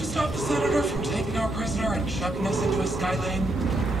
to stop the Senator from taking our prisoner and shoving us into a sky lane,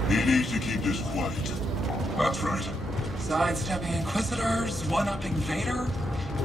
He needs to keep this quiet. That's right. Sidestepping Inquisitors, one-upping Vader.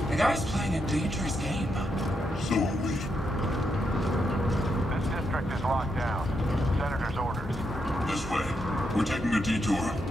The guy's playing a dangerous game. So are we. This district is locked down. Senator's orders. This way. We're taking a detour.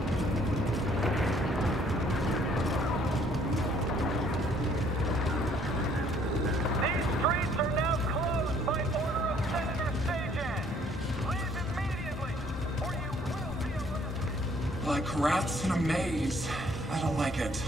Arrested. Like rats in a maze. I don't like it.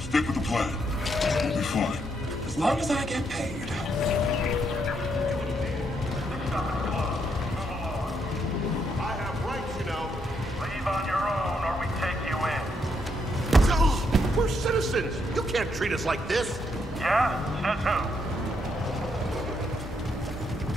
Stick with the plan. We'll be fine. As long as I get paid. I have rights, you know. Leave on your own, or we take you in. No, we're citizens. You can't treat us like this. Yeah? Says who?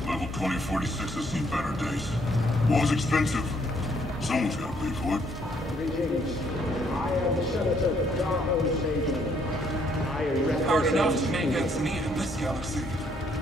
Level 2046 has seen better days. War's expensive. Someone's gotta pay for it. Greetings. I am Senator Darho Sajan. I represent Hard enough to make ends meet in this galaxy.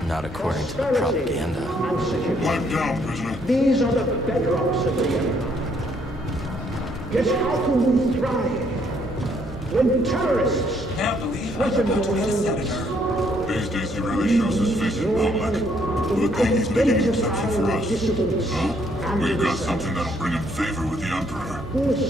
Not according to the propaganda. and security. Pipe down, prisoner. These are the bedrocks of the Empire. Yet how can we thrive when terrorists Can't believe I'm about to meet a senator. These days he really shows his face in public. Good thing he's making an exception for us. Huh? We've got something that'll bring him favor with the Emperor. This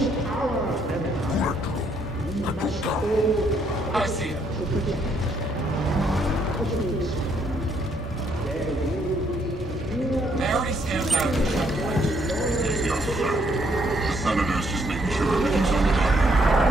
is our Empire. We must all I see it. to protect. As we expect, there will be fewer They already stamped out the checkpoint. The. The senator's just making sure everything's on the line.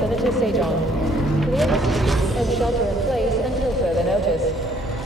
Senator Sajon. Clear the streets and shelter in place until further notice.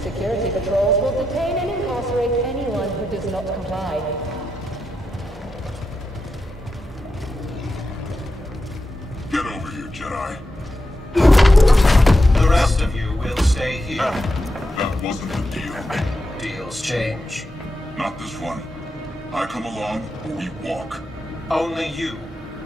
Security patrols will detain and incarcerate anyone who does not comply. Get over here, Jedi. The rest of you will stay here. That wasn't the deal. Deals change. Not this one. I come along, or we walk. Only you.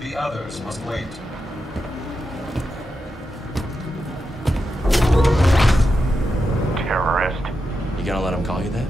The others must wait. Gonna let him call you that?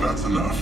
That's enough.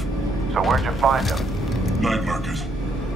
So where'd you find him? Night market.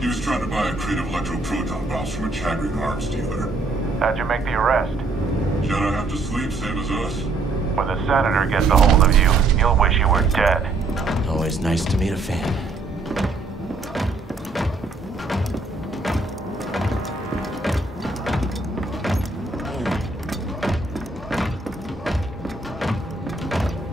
He was trying to buy a crate of electroproton bombs from a Chagrian arms dealer. How'd you make the arrest? Jedi have to sleep, same as us. When the senator gets a hold of you, you'll wish you were dead. Always nice to meet a fan.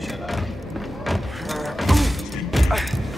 Jedi.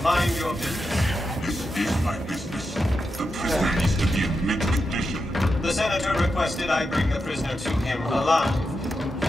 Mind your business. This is my business. The prisoner needs to be in mint condition. The senator requested I bring the prisoner to him alive.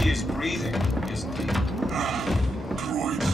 He is breathing, isn't he? Droids.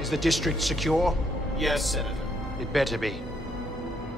Is the district secure? Yes, Senator. It better be.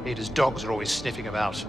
Vader's dogs are always sniffing about.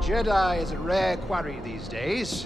Jedi is a rare quarry these days.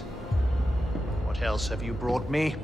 What else have you brought me?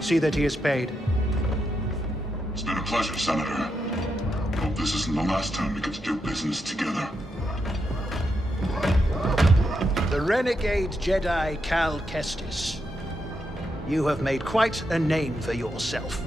See that he is paid. It's been a pleasure, Senator. Hope this isn't the last time we get to do business together. The renegade Jedi Cal Kestis. You have made quite a name for yourself.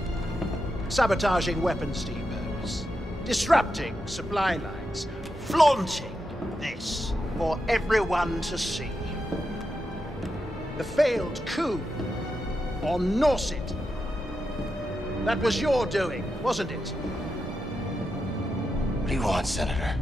Sabotaging weapons depots, disrupting supply lines, flaunting this for everyone to see. The failed coup on Norset. That was your doing, wasn't it? What do you want, Senator?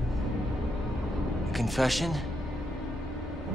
A confession?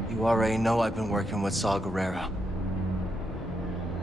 You already know I've been working with Saw Gerrera.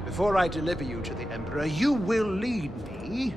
Before I deliver you to the Emperor, you will lead me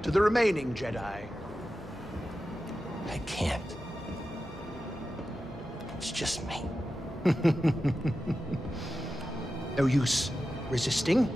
to the remaining Jedi. I can't. It's just me. No use resisting.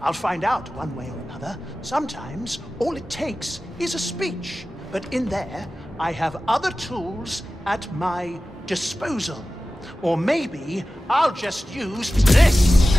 I'll find out one way or another. Sometimes all it takes is a speech. But in there, I have other tools at my disposal. Or maybe I'll just use this!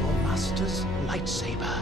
Your master's lightsaber.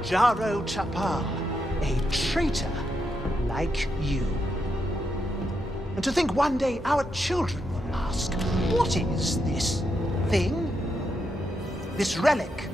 Jaro Tapal, a traitor like you. And to think one day our children will ask, what is this thing? This relic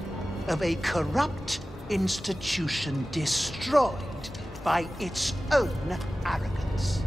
of a corrupt institution destroyed by its own arrogance.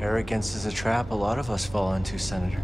Arrogance is a trap a lot of us fall into, Senator.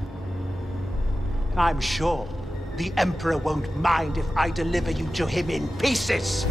I'm sure the Emperor won't mind if I deliver you to him in pieces.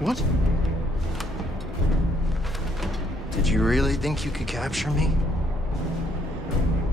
What? Did you really think you could capture me?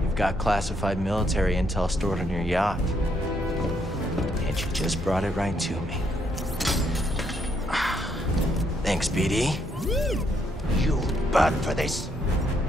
You've got classified military intel stored on your yacht. And you just brought it right to me. Thanks, BD. You'll burn for this.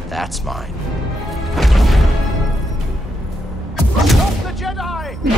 That's mine. Stop the Jedi! You.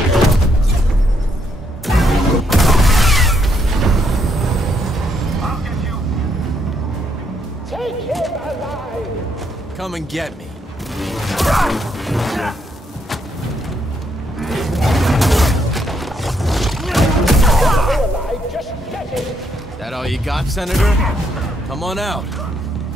Take him alive! Come and get me. You got, Senator? Come on out.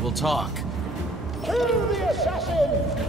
We'll talk. Kill the assassin!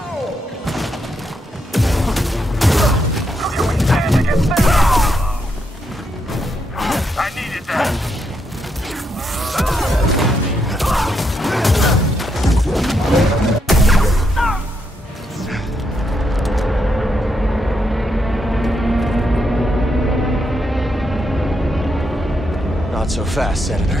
Not so fast, Senator.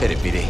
Hit it, BD.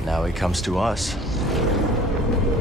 Now he comes to us.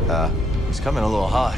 Uh, he's coming a little hot.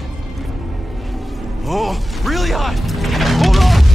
Oh, really hot! Hold on!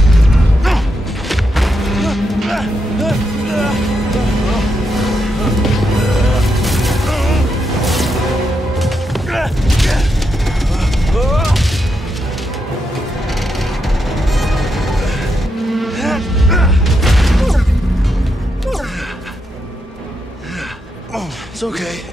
It's okay.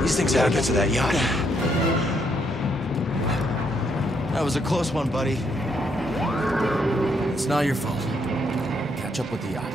These things gotta get to that yacht. That was a close one, buddy. It's not your fault. Catch up with the yacht.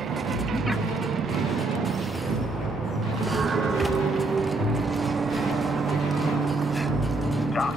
Doc,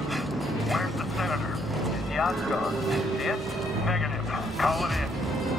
where's the senator? His yacht's gone. It? Negative. Call it in.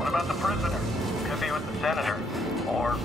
What about the prisoner? Could be with the senator. Or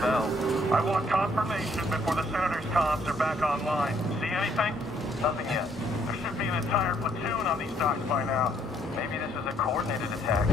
fell. I want confirmation before the senator's comms are back online. See anything? Nothing yet. There should be an entire platoon on these docks by now. Maybe this is a coordinated attack.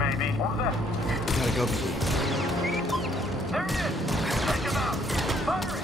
Maybe. What was that? Gotta go, There he is! Take him out! Get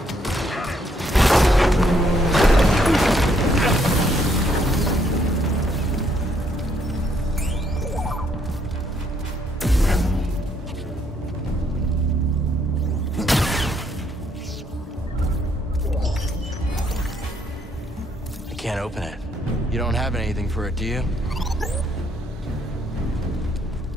You don't have anything for it, do you?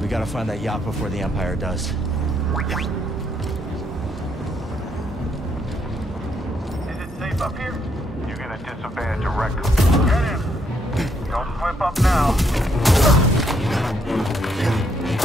We gotta find that yacht before the Empire does. Is it safe up here? You're gonna disobey a directive. Get him! Don't slip up now.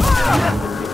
Ah!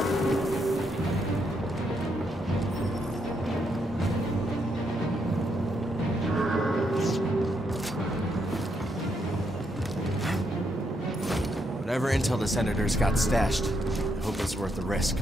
Whatever intel the senators got stashed, I hope it's worth the risk.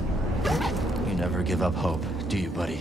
You never give up hope, do you, buddy?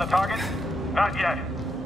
On the target? Not yet.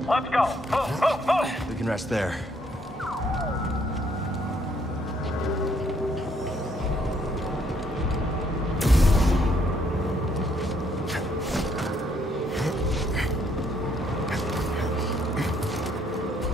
Let's go. Move, move, move! We can rest there.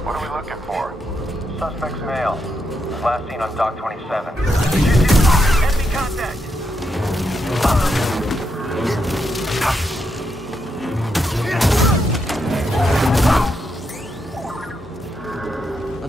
What are we looking for? Suspect's male. Last seen on Dock 27.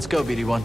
Let's go, BD1.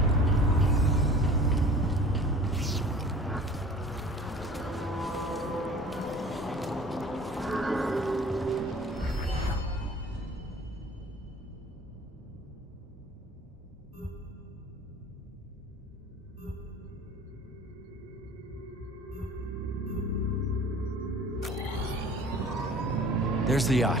There's the yacht.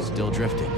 Still drifting.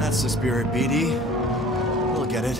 That's the spirit, BD. We'll get it.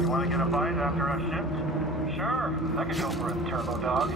You want to get a bite after a shift? Sure, I could go for a turbo dog.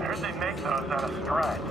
I heard they make those out of stripes.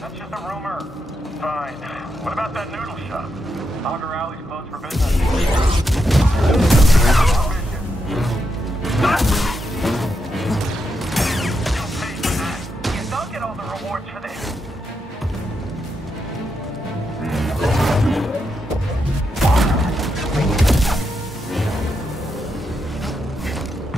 That's just a rumor. Fine. What about that noodle shop? Auger Alley's closed for business.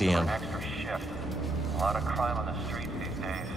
see him. A lot of crime on the streets these days.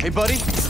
Hey, buddy.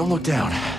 Don't look down.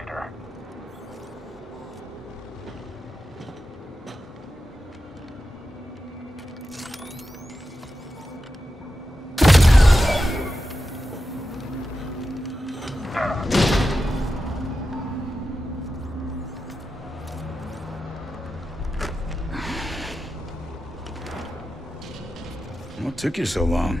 What took you so long?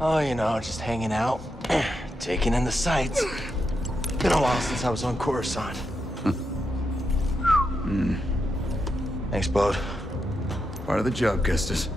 Oh, you know, just hanging out, taking in the sights. Been a while since I was on Coruscant. Hmm. Thanks, Bode. Part of the job, Kestis.